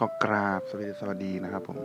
ก็กราบสวัสดีนะครับผม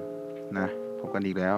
นะพบกันอีกแล้ว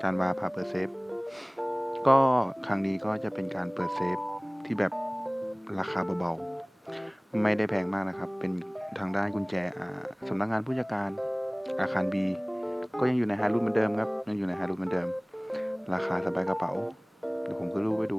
จานวาพาเปิดเซฟ ก็ครั้งนี้ก็จะเป็นการเปิดเซฟที่แบบราคาเบาๆ ไม่ได้แพงมากนะครับ เป็นทางด้านกุญแจสำนักงานผู้จัดการอาคารบีก็ยังอยู่ในไฮรูทเหมือนเดิมครับยังอยู่ในไฮรูทเหมือนเดิม ราคาสบายกระเป๋าเดี๋ยวผมก็รูปไปดู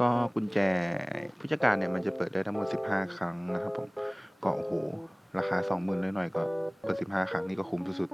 ก็กุญแจผู้จัดการเนี่ยมันจะเปิดได้ทั้งหมด 15 ครั้งนะครับผมก็โอ้โห ราคา 20,000น้อยๆก็เปิด 15 ครั้งนี่ก็คุ้มสุด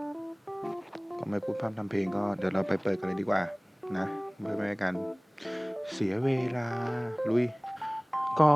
ๆ ก็ไม่พูดพร่ำทำเพลงก็เดี๋ยวเราไปเปิดกันเลยดีกว่านะเพื่อไม่ให้การเสียเวลาลุย ก็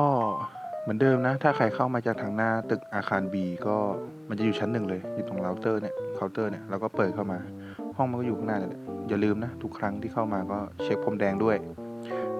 เหมือนเดิมนะ ถ้าใครเข้ามาจากทางหน้าตึกอาคาร B ก็มันจะอยู่ชั้นหนึ่งเลย อยู่ตรงเราเตอร์เนี่ยเคาน์เตอร์เนี่ยเราก็เปิดเข้ามา ห้องมันก็อยู่ข้างหน้าเนี่ยอย่าลืมนะ ทุกครั้งที่เข้ามาก็เช็คพรมแดงด้วย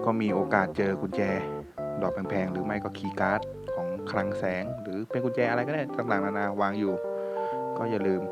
ก็มีโอกาสเจอกุญแจ ดอกแพงๆ หรือไม่ก็คีย์การ์ดของคลังแสง หรือเป็นกุญแจอะไรก็ได้ต่างๆนานาวางอยู่ ก็อย่าลืม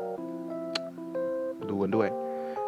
ดูกันด้วย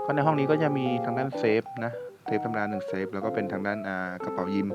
ก็ในห้องนี้ก็จะมีทางด้านเซฟนะเซฟธรรมดาหนึ่งเซฟแล้วก็เป็นทางด้านกระเป๋ายิม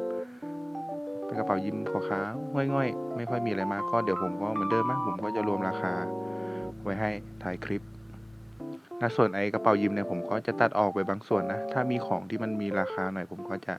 เป็นกระเป๋ายิมขาวๆง่อยๆ ไม่ค่อยมีอะไรมากก็เดี๋ยวผมก็เหมือนเดิมนะผมก็จะรวมราคาไว้ให้ถ่ายคลิปนะส่วนไอ้กระเป๋ายิมเนี่ยผมก็จะตัดออกไปบางส่วนนะ ถ้ามีของที่มันมีราคาหน่อยผมก็จะ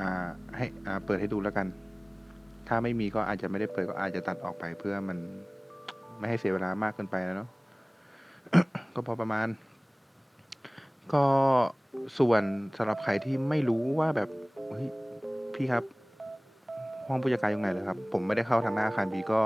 อ่าให้อ่าเปิดให้ดูแล้วกัน ถ้าไม่มีก็อาจจะไม่ได้เปิดก็อาจจะตัดออกไปเพื่อมันไม่ให้เสียเวลามากเกินไปนะเนาะก็พอประมาณ ก็ส่วนสำหรับใครที่ไม่รู้ว่าแบบเฮ้ยพี่ครับ ห้องผู้จัดการอยู่ไหนเลยครับ ผมไม่ได้เข้าทางหน้าอาคารบีก็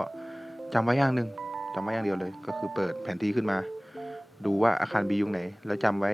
จำไว้อย่างหนึ่งจำไว้อย่างเดียวเลย ก็คือเปิดแผนที่ขึ้นมา ดูว่าอาคารบีอยู่ไหน แล้วจำไว้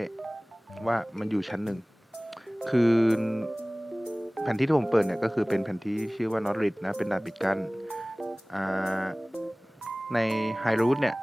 ว่ามันอยู่ชั้นหนึ่ง คือแผนที่ที่ผมเปิดเนี่ยก็คือเป็นแผนที่ชื่อว่านอตริดนะเป็นด่านปิดกั้นในไฮรูทเนี่ย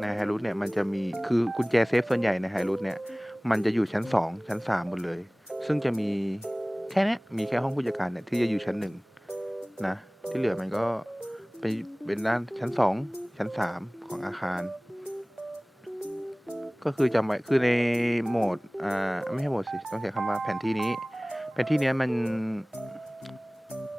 ในไฮรูทเนี่ยมันจะมีคือกุญแจเซฟส่วนใหญ่ในไฮรูทเนี่ยมันจะอยู่ชั้นสองชั้นสามหมดเลย ซึ่งจะมีแค่นี้มีแค่ห้องผู้จัดการเนี่ยที่จะอยู่ชั้นหนึ่งนะที่เหลือมันก็ไปเป็นด้านชั้นสองชั้นสามของอาคาร ก็คือจำไว้คือในโหมดอ่าไม่ใช่โหมดสิต้องใช้คำว่าแผนที่นี้ แผนที่เนี้ยมัน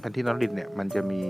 แผนที่นอริดเนี่ยมันจะมี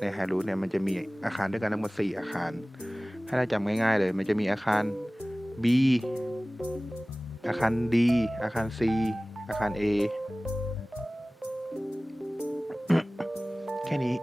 ในไฮรูทเนี่ยมันจะมีอาคารด้วยกันทั้งหมดสี่อาคาร ให้เราจำง่ายๆเลย มันจะมีอาคาร B อาคาร D อาคาร C อาคาร A แค่นี้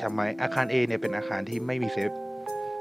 จำไว้อาคาร A เนี่ยเป็นอาคารที่ไม่มีเซฟ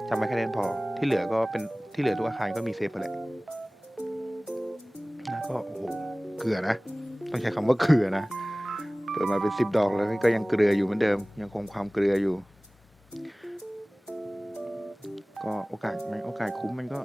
จำไว้แค่นั้นพอ ที่เหลือก็เป็นที่เหลือทุกอาคารก็มีเซฟไปเลยนะก็โอ้โหเกลือนะต้องใช้คำว่าเกลือนะเปิดมาเป็นสิบดอกแล้วก็ยังเกลืออยู่เหมือนเดิม ยังคงความเกลืออยู่ ก็โอกาสมันโอกาสคุ้มมันก็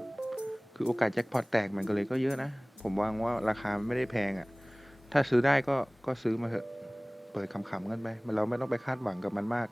คือโอกาสแจ็คพอตแตกมันก็เลยก็เยอะนะ ผมว่างว่าราคาไม่ได้แพงอะ่ะ ถ้าซื้อได้ก็ก็ซื้อมาเถอะ เปิดขำๆกันไปมันเราไม่ต้องไปคาดหวังกับมันมาก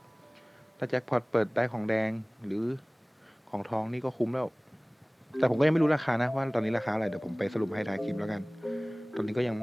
ถ้าแจ็คพอตเปิดได้ของแดงหรือ ของทองนี่ก็คุ้มแล้ว แต่ผมก็ยังไม่รู้ราคานะว่าตอนนี้ราคาอะไรเดี๋ยวผมไปสรุปให้ท้ายคลิปแล้วกัน ตอนนี้ก็ยัง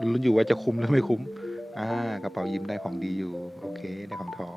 ลุ้นอยู่ว่าจะคุ้มหรือไม่คุ้ม อ่ากระเป๋ายิ้มได้ของดีอยู่ โอเคได้ของทอง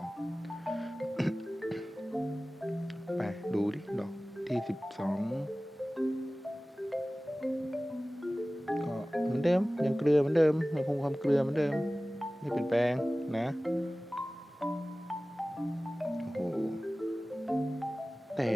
ไปดูดิดอกที่สิบสองก็เหมือนเดิมยังเกลือเหมือนเดิมยังคงความเกลือเหมือนเดิมไม่เปลี่ยนแปลงนะ แต่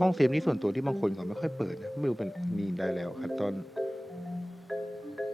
ห้องเซฟนี้ส่วนตัวที่บางคนก็ไม่ค่อยเปิดนะไม่รู้เป็นนี่ได้แล้วครับตอน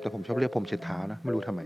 แต่ผมชอบเรียกผมเช็ดเท้านะไม่รู้ทำไม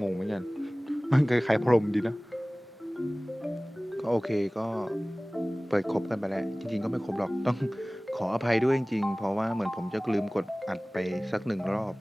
งงเหมือนกันมันคล้ายๆพรมดีนะ ก็โอเคก็เปิดครบกันไปแล้ว จริง ๆ ก็ไม่ครบหรอกต้องขออภัยด้วยจริงๆ เพราะว่าเหมือนผมจะลืมกดอัดไปสักหนึ่งรอบ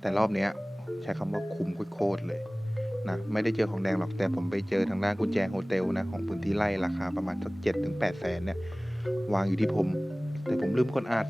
แต่รอบเนี้ย ใช้คำว่าคุ้มโคตรเลย นะไม่ได้เจอของแดงหรอกแต่ผมไปเจอทางด้านกุญแจโฮเทลนะของพื้นที่ไร่ราคาประมาณสักเจ็ดถึงแปดแสนเนี่ยวางอยู่ที่ผม แต่ผมลืมกดอัด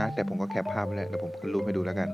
นะ แต่ผมก็แคปภาพไว้แล้วเดี๋ยวผมขึ้นรูปให้ดูแล้วกัน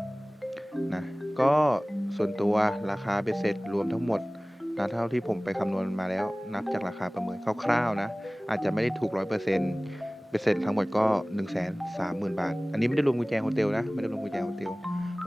นะก็ส่วนตัวราคาเบ็ดเสร็จรวมทั้งหมดนะเท่าที่ผมไปคำนวณมาแล้วนับจากราคาประเมินคร่าวๆนะ อาจจะไม่ได้ถูกร้อยเปอร์เซ็นต์เบ็ดเสร็จทั้งหมดก็หนึ่งแสนสามหมื่นบาท อันนี้ไม่ได้รวมกุญแจโฮเทลนะ ไม่ได้รวมกุญแจโฮเทล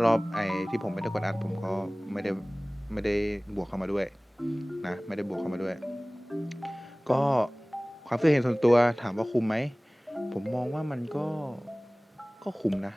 รอบไอ้ที่ผมไม่ได้กดอัดผมก็ไม่ได้ ไม่ได้บวกเข้ามาด้วยนะไม่ได้บวกเข้ามาด้วย ก็ความคิดเห็นส่วนตัวถามว่าคุ้มไหมผมมองว่ามันก็ก็คุ้มนะ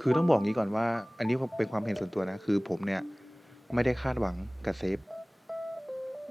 คือต้องบอกงี้ก่อนว่า อันนี้เป็นความเห็นส่วนตัวนะ คือผมเนี่ยไม่ได้คาดหวังกับเซฟ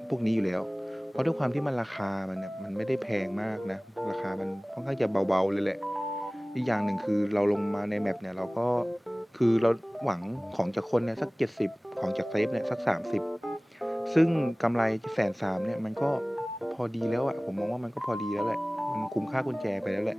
พวกนี้อยู่แล้ว เพราะด้วยความที่มันราคามันเนี่ยมันไม่ได้แพงมากนะ ราคามันค่อนข้างจะเบาๆเลยแหละ อีกอย่างหนึ่งคือเราลงมาในแมปเนี่ยเราก็ คือเราหวังของจากคนเนี่ยสักเจ็ดสิบของจากเซฟเนี่ยสักสามสิบซึ่งกำไรแสนสามเนี่ยมันก็พอดีแล้วอะผมมองว่ามันก็พอดีแล้วแหละ มันคุ้มค่ากุญแจไปแล้วแหละ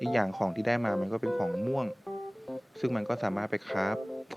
อีกอย่างของที่ได้มามันก็เป็นของม่วง ซึ่งมันก็สามารถไปครา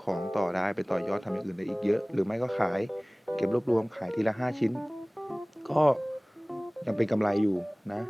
ของต่อได้ไปต่อยอดทำอย่างอื่นได้อีกเยอะ หรือไม่ก็ขาย เก็บรวบรวมขายทีละห้าชิ้น ก็ยังเป็นกำไรอยู่นะ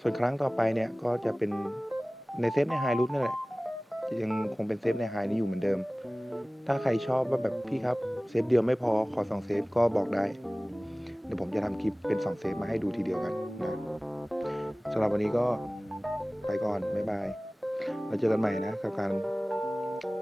ส่วนครั้งต่อไปเนี่ยก็จะเป็นในเซฟในไฮรูทนั่นแหละ ยังคงเป็นเซฟในไฮนี้อยู่เหมือนเดิม ถ้าใครชอบว่าแบบพี่ครับเซฟเดียวไม่พอขอสองเซฟก็บอกได้ เดี๋ยวผมจะทำคลิปเป็นสองเซฟมาให้ดูทีเดียวกันนะสำหรับวันนี้ก็ไปก่อน บ๊ายบายเราเจอกันใหม่นะกับการ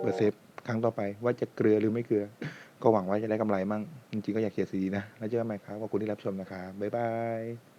เปิดเซฟครั้งต่อไปว่าจะเกลือหรือไม่เกลือ ก็หวังว่าจะได้กำไรมั่ง จริงๆก็อยากเคลียร์ซีดีนะ แล้วเจอกันใหม่ครับ ขอบคุณที่รับชมนะครับ บ๊ายบาย